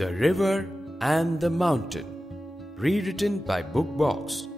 The River and the Mountain, rewritten by Bookbox.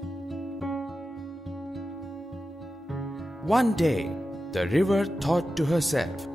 One day, the river thought to herself,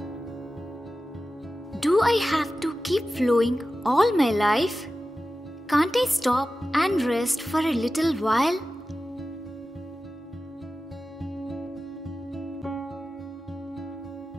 Do I have to keep flowing all my life? Can't I stop and rest for a little while?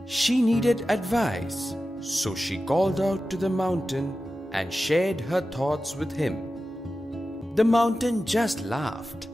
She needed advice, so she called out to the mountain and shared her thoughts with him. The mountain just laughed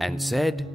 and said,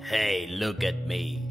Hey, look at me.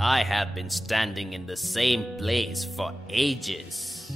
I have been standing in the same place for ages.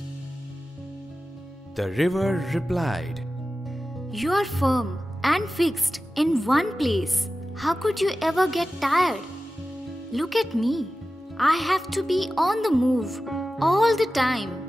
The river replied, You are firm and fixed in one place. How could you ever get tired? Look at me. I have to be on the move all the time.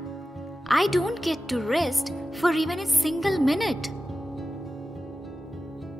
I don't get to rest for even a single minute.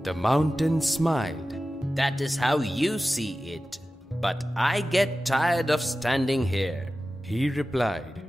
The mountain smiled. That is how you see it. But I get tired of standing here. He replied,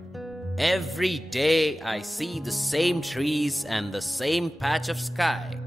Every day I see the same trees and the same patch of sky.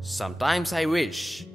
Sometimes I wish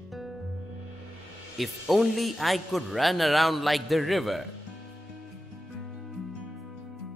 if only I could run around like the river.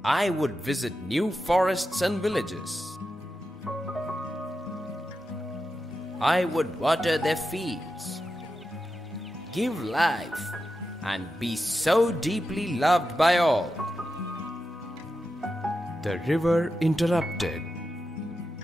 I would visit new forests and villages. I would water their fields, give life, and be so deeply loved by all. The river interrupted.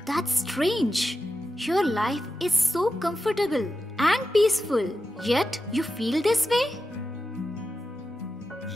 That's strange. Your life is so comfortable and peaceful, yet you feel this way?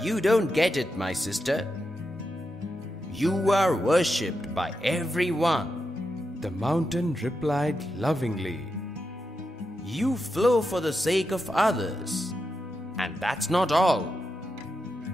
You don't get it, my sister. You are worshipped by everyone. The mountain replied lovingly. You flow for the sake of others. And that's not all.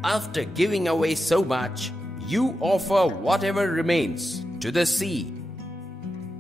After giving away so much, you offer whatever remains to the sea.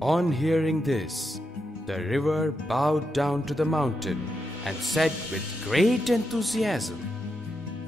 On hearing this, the river bowed down to the mountain and said with great enthusiasm,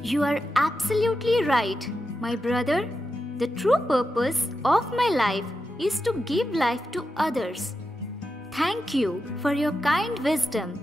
You are absolutely right, my brother. The true purpose of my life is to give life to others. Thank you for your kind wisdom.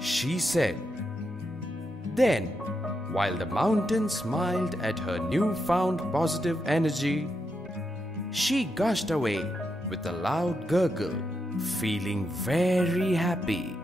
She said. Then, while the mountain smiled at her newfound positive energy, she gushed away with a loud gurgle, feeling very happy.